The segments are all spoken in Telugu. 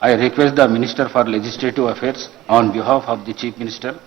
I request the Minister for Legislative Affairs on behalf of the Chief Minister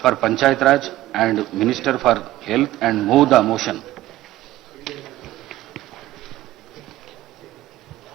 for Panchayat Raj and Minister for Health and move the motion.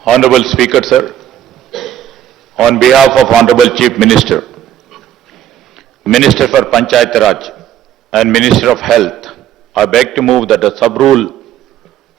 Honorable Speaker, sir, on behalf of Honorable Chief Minister, Minister for Panchayat Raj and Minister of Health, I beg to move that the sub-rule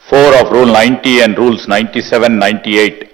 4 of Rule 90 and Rules 97, 98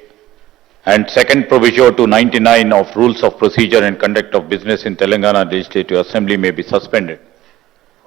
and second proviso to 99 of Rules of Procedure and Conduct of Business in Telangana Legislative Assembly may be suspended.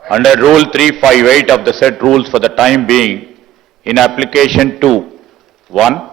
Under Rule 358 of the said rules for the time being, in application to 1.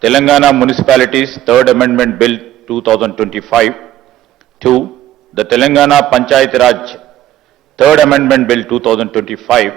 Telangana Municipalities Third Amendment Bill 2025. 2. The Telangana Panchayat Raj Third Amendment Bill 2025.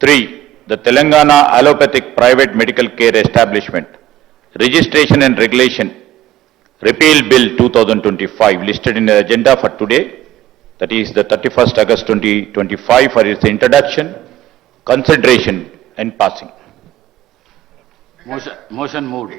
3. The Telangana Allopathic Private Medical Care Establishment Registration and Regulation Repeal Bill 2025 listed in the agenda for today, that is the 31st August 2025 for its introduction, consideration and passing. Motion, motion moved.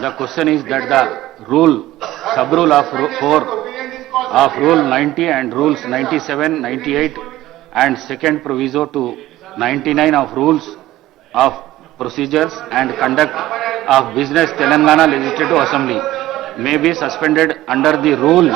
The question is that the rule, sub-rule of ru- 4 of Rule 90 and Rules 97, 98 and second proviso to 99 of Rules of Procedures and Conduct of Business Telangana Legislative Assembly may be suspended under the Rule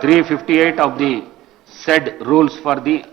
358 of the said rules for the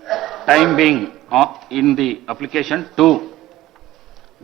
time being uh, in the application to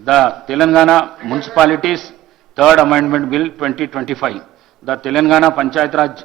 the Telangana Municipalities Third Amendment Bill 2025, the Telangana Panchayat Raj,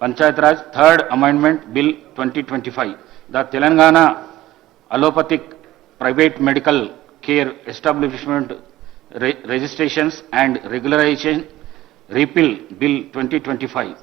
Panchayat Raj Third Amendment Bill 2025, the Telangana Allopathic Private Medical Care Establishment Re- Registrations and Regularization Repeal Bill 2025,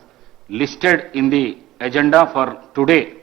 listed in the agenda for today,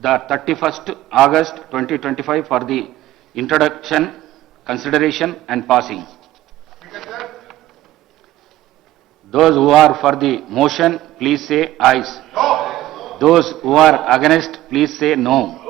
the 31st August 2025 for the introduction, consideration and passing. Those who are for the motion, please say ayes. Those who are against, please say no.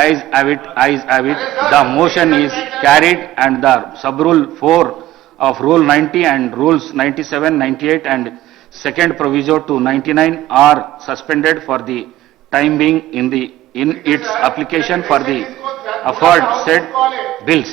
Ayes have it, have it. The motion is carried and the sub-rule 4 of Rule 90 and Rules 97, 98 and second proviso to 99 are suspended for the time being in the, in its application for the afford said bills.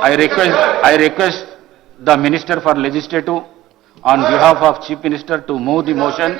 I request, I request the Minister for Legislative on behalf of Chief Minister to move the motion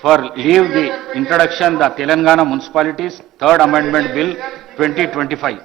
for leave the introduction the Telangana Municipalities Third Amendment Bill 2025.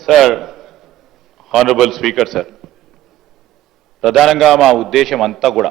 Sir honourable speaker sir ప్రధానంగా మా ఉద్దేశం అంతా కూడా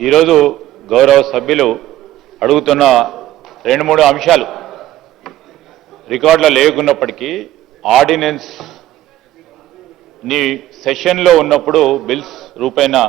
ఈరోజు గౌరవ సభ్యులు అడుగుతున్న రెండు మూడు అంశాలు రికార్డులో లేకున్నప్పటికీ ఆర్డినెన్స్ని సెషన్లో ఉన్నప్పుడు బిల్స్ రూపేణా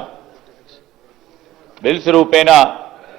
బిల్స్ రూపేణా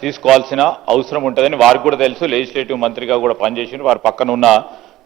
తీసుకోవాల్సిన అవసరం ఉంటుందని వారికి కూడా తెలుసు. లెజిస్లేటివ్ మంత్రిగా కూడా పనిచేసి వారి పక్కన ఉన్న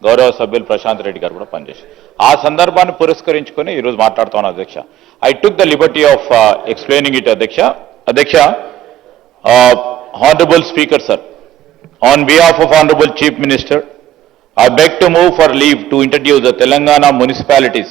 గౌరవ సభ్యులు ప్రశాంత్ రెడ్డి గారు కూడా పనిచేశారు ఆ సందర్భాన్ని పురస్కరించుకొని ఈరోజు మాట్లాడుతున్నాను అధ్యక్ష. I took the liberty of explaining it అధ్యక్ష. అధ్యక్ష honourable speaker sir on behalf of honourable chief minister I beg to move for leave to introduce the Telangana Municipalities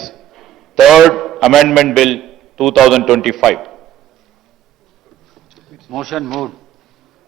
Third Amendment Bill 2025. Motion moved.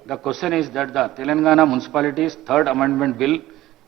The question is that the Telangana Municipalities Third Amendment Bill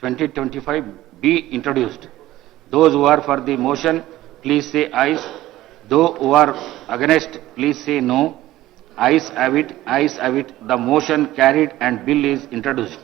2025 be introduced. Those who are for the motion, please say ayes. Those who are against, please say no. Ayes have it, ayes have it. The motion carried and bill is introduced.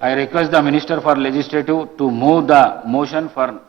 I request the Minister for Legislative to move the motion for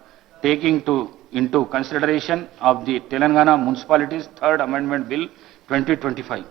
taking to, into consideration of the Telangana Municipalities Third Amendment Bill 2025.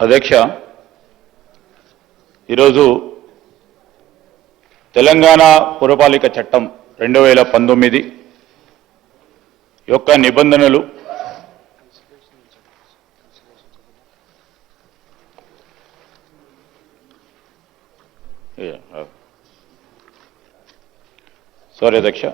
అధ్యక్ష ఈరోజు తెలంగాణ పురపాలిక చట్టం రెండు వేల పంతొమ్మిది యొక్క నిబంధనలు సారీ అధ్యక్ష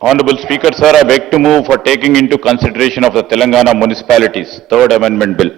honourable speaker sir I beg to move for taking in consideration of the Telangana municipalities third amendment bill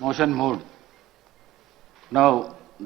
motion moved now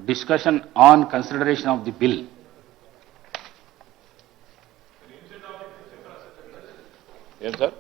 discussion on consideration of the bill ఏం సార్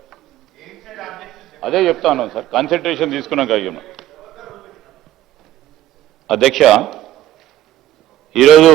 అదే చెప్తాను సార్ కన్సిడరేషన్ తీసుకున్నాక అయ్యమ్మా అధ్యక్ష ఈరోజు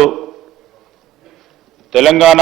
తెలంగాణ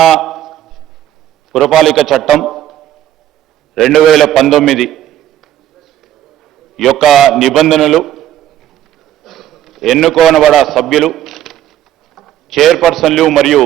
పురపాలిక చట్టం రెండు వేల పంతొమ్మిది యొక్క నిబంధనలు ఎన్నుకోనబడ సభ్యులు చైర్పర్సన్లు మరియు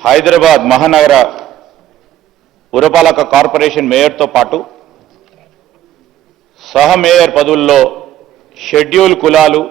హైదరాబాద్ మహానగర పురపాలక కార్పొరేషన్ మేయర్తో పాటు సహ మేయర్ పదవుల్లో షెడ్యూల్ కులాలు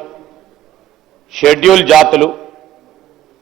షెడ్యూల్ జాతులు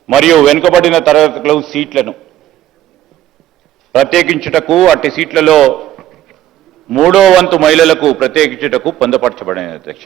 మరియు వెనుకబడిన తరగతులకు సీట్లను. ప్రత్యేకించుటకు అట్టి సీట్లలో మూడో వంతు మహిళలకు ప్రత్యేకించుటకు పొందపరచబడిన అధ్యక్ష.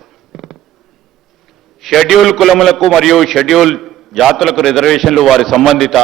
షెడ్యూల్ కులములకు మరియు షెడ్యూల్ జాతులకు రిజర్వేషన్లు వారి సంబంధిత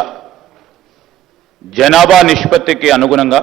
జనాభా నిష్పత్తికి అనుగుణంగా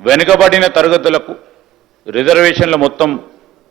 వెనుకబడిన తరగతులకు రిజర్వేషన్ల మొత్తం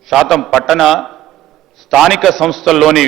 శాతం పట్టణ స్థానిక సంస్థల్లోని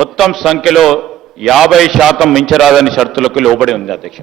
మొత్తం సంఖ్యలో యాభై శాతం మించరాదని షరతులకు లోబడి ఉంది అధ్యక్ష.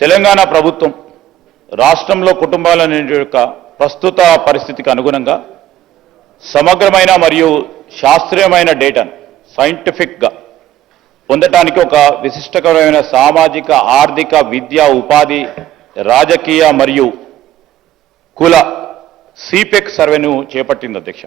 తెలంగాణ ప్రభుత్వం రాష్ట్రంలో కుటుంబాల యొక్క ప్రస్తుత పరిస్థితికి అనుగుణంగా సమగ్రమైన మరియు శాస్త్రీయమైన డేటాను సైంటిఫిక్గా పొందటానికి ఒక విశిష్టకరమైన సామాజిక ఆర్థిక విద్య ఉపాధి రాజకీయ మరియు కుల సిపెక్ సర్వేను చేపట్టింది అధ్యక్ష.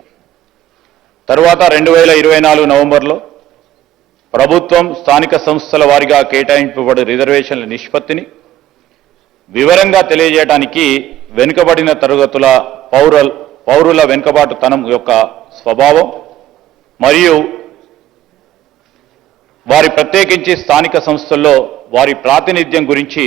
తరువాత రెండు వేల ఇరవై నాలుగు నవంబర్లో ప్రభుత్వం స్థానిక సంస్థల వారిగా కేటాయింపబడే రిజర్వేషన్ల నిష్పత్తిని వివరంగా తెలియజేయడానికి వెనుకబడిన తరగతుల పౌర పౌరుల వెనుకబాటుతనం యొక్క స్వభావం మరియు వారి ప్రత్యేకించి స్థానిక సంస్థల్లో వారి ప్రాతినిధ్యం గురించి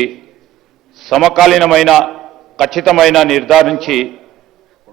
సమకాలీనమైన ఖచ్చితమైన నిర్ధారించి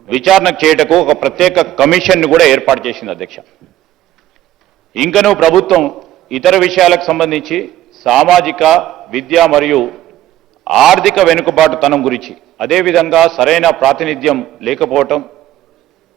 విచారణ చేయటకు ఒక ప్రత్యేక కమిషన్ను కూడా ఏర్పాటు చేసింది అధ్యక్ష. ఇంకనూ ప్రభుత్వం ఇతర విషయాలకు సంబంధించి సామాజిక విద్య మరియు ఆర్థిక వెనుకబాటుతనం గురించి అదేవిధంగా సరైన ప్రాతినిధ్యం లేకపోవటం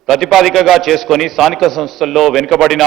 ప్రతిపాదికగా చేసుకొని స్థానిక సంస్థల్లో వెనుకబడిన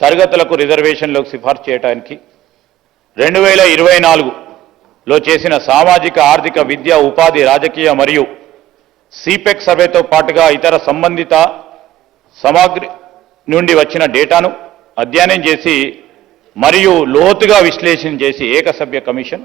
తరగతులకు రిజర్వేషన్లకు సిఫార్సు చేయడానికి రెండు వేల ఇరవై నాలుగులో చేసిన సామాజిక ఆర్థిక విద్య ఉపాధి రాజకీయ మరియు సిపెక్ సర్వేతో పాటుగా ఇతర సంబంధిత సమాగ్రి నుండి వచ్చిన డేటాను అధ్యయనం చేసి మరియు లోతుగా విశ్లేషణ చేసి ఏకసభ్య కమిషన్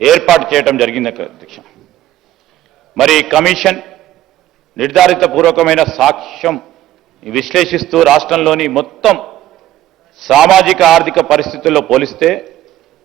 ఏర్పాటు చేయడం జరిగింది అధ్యక్ష. మరి కమిషన్ నిర్ధారిత పూర్వకమైన సాక్ష్యం విశ్లేషిస్తూ రాష్ట్రంలోని మొత్తం సామాజిక ఆర్థిక పరిస్థితుల్లో పోలిస్తే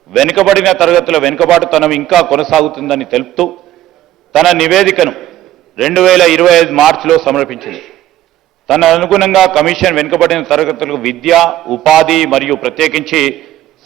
వెనుకబడిన తరగతుల వెనుకబాటుతనం ఇంకా కొనసాగుతుందని తెలుపుతూ తన నివేదికను రెండు వేల ఇరవై ఐదు మార్చిలో సమర్పించింది. తన అనుగుణంగా కమిషన్ వెనుకబడిన తరగతులకు విద్య ఉపాధి మరియు ప్రత్యేకించి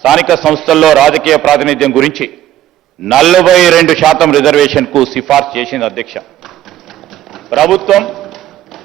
స్థానిక సంస్థల్లో రాజకీయ ప్రాతినిధ్యం గురించి నలభై రెండు శాతం రిజర్వేషన్కు సిఫార్సు చేసింది అధ్యక్ష. ప్రభుత్వం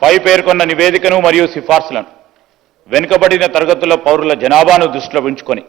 పై పేర్కొన్న నివేదికను మరియు సిఫార్సులను వెనుకబడిన తరగతుల పౌరుల జనాభాను దృష్టిలో ఉంచుకొని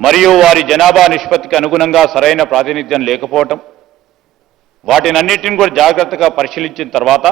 మరియు వారి జనాభా నిష్పత్తికి అనుగుణంగా సరైన ప్రాతినిధ్యం లేకపోవటం వాటినన్నిటిని కూడా జాగ్రత్తగా పరిశీలించిన తర్వాత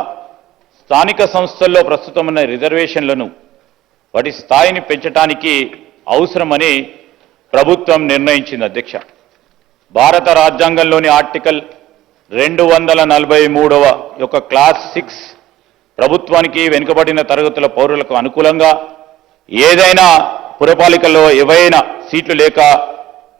స్థానిక సంస్థల్లో ప్రస్తుతం ఉన్న రిజర్వేషన్లను వాటి స్థాయిని పెంచడానికి అవసరమని ప్రభుత్వం నిర్ణయించింది అధ్యక్ష. భారత రాజ్యాంగంలోని ఆర్టికల్ రెండు వందల నలభై మూడవ యొక్క క్లాస్ సిక్స్ ప్రభుత్వానికి వెనుకబడిన తరగతుల పౌరులకు అనుకూలంగా ఏదైనా పురపాలికల్లో ఏవైనా సీట్లు లేక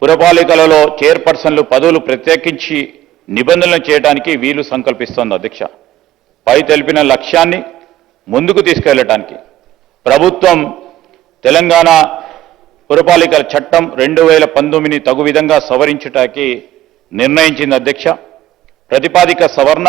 పురపాలికలలో చైర్పర్సన్లు పదవులు ప్రత్యేకించి నిబంధనలు చేయడానికి వీలు సంకల్పిస్తోంది అధ్యక్ష. పై తెలిపిన లక్ష్యాన్ని ముందుకు తీసుకెళ్ళటానికి ప్రభుత్వం తెలంగాణ పురపాలికల చట్టం రెండు వేల పంతొమ్మిది తగు విధంగా సవరించటానికి నిర్ణయించింది అధ్యక్ష. ప్రతిపాదిక సవరణ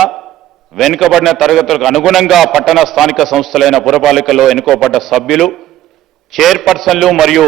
వెనుకబడిన తరగతులకు అనుగుణంగా పట్టణ స్థానిక సంస్థలైన పురపాలికలో ఎన్నుకోబడ్డ సభ్యులు చైర్పర్సన్లు మరియు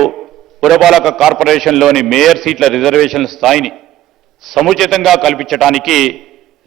పురపాలక కార్పొరేషన్లోని మేయర్ సీట్ల రిజర్వేషన్ స్థాయిని సముచితంగా కల్పించడానికి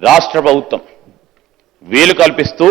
రాష్ట్ర ప్రభుత్వం వీలు కల్పిస్తూ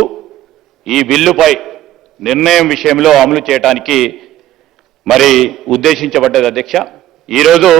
ఈ బిల్లుపై నిర్ణయం విషయంలో అమలు చేయడానికి మరి ఉద్దేశించబడ్డది అధ్యక్ష. ఈరోజు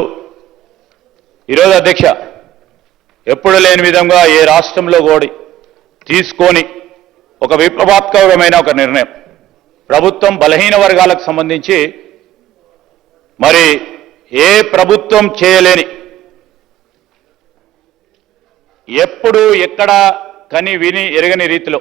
ఈరోజు అధ్యక్ష ఎప్పుడు లేని విధంగా ఏ రాష్ట్రంలో కూడా తీసుకొని ఒక విప్లవాత్మకమైన ఒక నిర్ణయం ప్రభుత్వం బలహీన వర్గాలకు సంబంధించి మరి ఏ ప్రభుత్వం చేయలేని ఎప్పుడు ఎక్కడ కని విని ఎరగని రీతిలో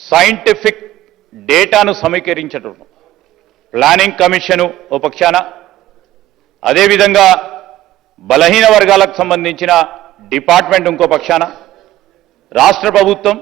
సైంటిఫిక్ డేటాను సమీకరించడం ప్లానింగ్ కమిషను ఓ పక్షాన అదేవిధంగా బలహీన వర్గాలకు సంబంధించిన డిపార్ట్మెంట్ ఇంకో పక్షాన. రాష్ట్ర ప్రభుత్వం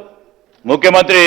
ముఖ్యమంత్రి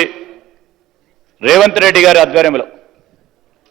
రేవంత్ రెడ్డి గారి ఆధ్వర్యంలో.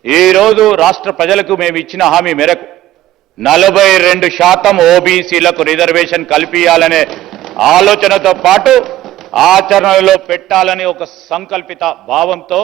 ఈరోజు రాష్ట్ర ప్రజలకు మేము ఇచ్చిన హామీ మేరకు నలభై రెండు శాతం ఓబీసీలకు రిజర్వేషన్ కల్పించాలనే ఆలోచనతో పాటు ఆచరణలో పెట్టాలని ఒక సంకల్పిత భావంతో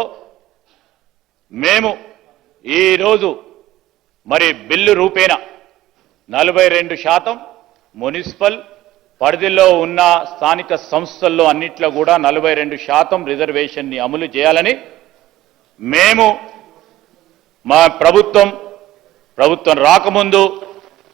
మేము ఈరోజు మరి బిల్లు రూపేణ నలభై రెండు శాతం మున్సిపల్ పరిధిలో ఉన్న స్థానిక సంస్థల్లో అన్నిట్లో కూడా నలభై రెండు శాతం రిజర్వేషన్ని అమలు చేయాలని మేము మా ప్రభుత్వం ప్రభుత్వం రాకముందు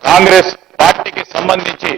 కాంగ్రెస్ పార్టీకి సంబంధించి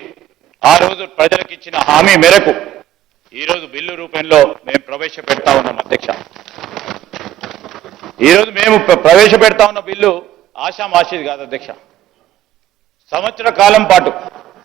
ఆ రోజు ప్రజలకు ఇచ్చిన హామీ మేరకు ఈరోజు బిల్లు రూపంలో మేము ప్రవేశపెడతా ఉన్నాం అధ్యక్ష. ఈరోజు మేము ప్రవేశపెడతా ఉన్న బిల్లు ఆశామాషిది కాదు అధ్యక్ష. సంవత్సర కాలం పాటు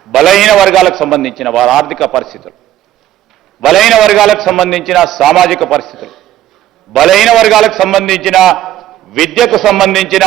బలహీన వర్గాలకు సంబంధించిన వారి ఆర్థిక పరిస్థితులు బలహీన వర్గాలకు సంబంధించిన సామాజిక పరిస్థితులు బలహీన వర్గాలకు సంబంధించిన విద్యకు సంబంధించిన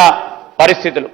పరిస్థితులు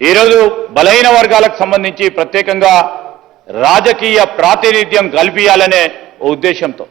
ఈరోజు బలహీన వర్గాలకు సంబంధించి ప్రత్యేకంగా రాజకీయ ప్రాతినిధ్యం కల్పించాలనే ఉద్దేశంతో.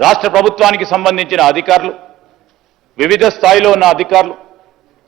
రాష్ట్ర ప్రభుత్వానికి సంబంధించిన అధికారులు వివిధ స్థాయిలో ఉన్న అధికారులు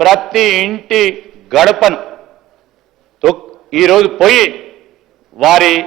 ప్రతి ఇంటి గడపను తొక్- ఈరోజు పోయి వారి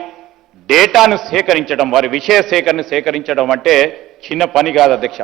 డేటాను సేకరించడం వారి విషయ సేకరణ సేకరించడం అంటే చిన్న పని కాదు అధ్యక్ష.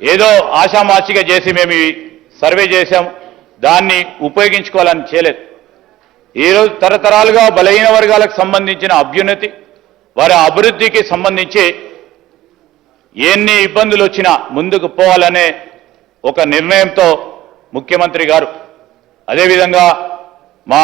ఏదో ఆషామాషిగా చేసి మేము సర్వే చేశాం దాన్ని ఉపయోగించుకోవాలని చేయలేదు. ఈరోజు తరతరాలుగా బలహీన వర్గాలకు సంబంధించిన అభ్యున్నతి వారి అభివృద్ధికి సంబంధించి ఎన్ని ఇబ్బందులు వచ్చినా ముందుకు పోవాలనే ఒక నిర్ణయంతో ముఖ్యమంత్రి గారు అదేవిధంగా మా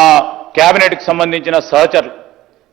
కేబినెట్కి సంబంధించిన సహచరులు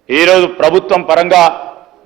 ఈరోజు ప్రభుత్వం పరంగా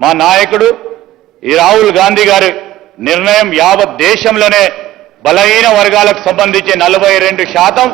మా నాయకుడు ఈ రాహుల్ గాంధీ గారి నిర్ణయం యావత్ దేశంలోనే బలహీన వర్గాలకు సంబంధించి నలభై రెండు శాతం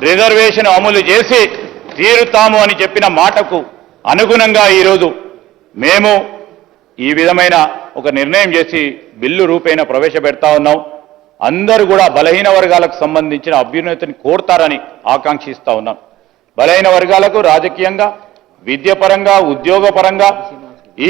రిజర్వేషన్ అమలు చేసి తీరుతాము అని చెప్పిన మాటకు అనుగుణంగా ఈరోజు మేము ఈ విధమైన ఒక నిర్ణయం చేసి బిల్లు రూపేణ ప్రవేశపెడతా ఉన్నాం. అందరూ కూడా బలహీన వర్గాలకు సంబంధించిన అభ్యున్నతిని కోరుతారని ఆకాంక్షిస్తూ ఉన్నాం. బలహీన వర్గాలకు రాజకీయంగా విద్యపరంగా ఉద్యోగపరంగా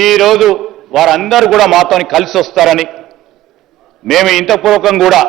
ఈరోజు వారందరూ కూడా మాతోని కలిసి వస్తారని మేము ఇంతపూర్వకం కూడా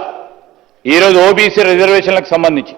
ఈరోజు ఓబీసీ రిజర్వేషన్లకు సంబంధించి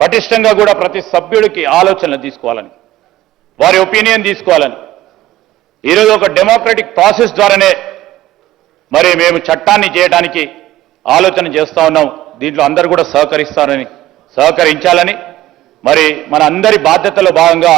పటిష్టంగా కూడా ప్రతి సభ్యుడికి ఆలోచనలు తీసుకోవాలని వారి ఒపీనియన్ తీసుకోవాలని. ఈరోజు ఒక డెమోక్రటిక్ ప్రాసెస్ ద్వారానే మరి మేము చట్టాన్ని చేయడానికి ఆలోచన చేస్తూ ఉన్నాం. దీంట్లో అందరూ కూడా సహకరిస్తారని సహకరించాలని. మరి మన అందరి బాధ్యతలో భాగంగా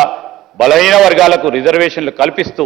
బలహీన వర్గాలకు రిజర్వేషన్లు కల్పిస్తూ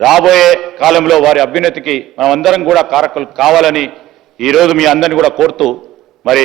రాబోయే కాలంలో వారి అభ్యున్నతికి మనం అందరం కూడా కారకులు కావాలని ఈరోజు మీ అందరిని కూడా కోరుతూ మరి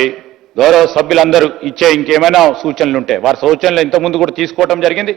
గౌరవ సభ్యులందరూ ఇచ్చే ఇంకేమైనా సూచనలు ఉంటే వారి సూచనలు ఇంతకుముందు కూడా తీసుకోవటం జరిగింది.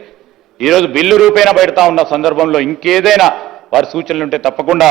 ఈరోజు బిల్లు రూపేణ పెడతా ఉన్న సందర్భంలో ఇంకేదైనా వారి సూచనలు ఉంటే తప్పకుండా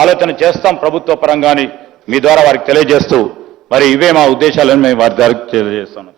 ఆలోచన చేస్తాం ప్రభుత్వ పరంగాని మీ ద్వారా వారికి తెలియజేస్తూ. మరి ఇవే మా ఉద్దేశాలను మేము వారి ద్వారా తెలియజేస్తున్నాం.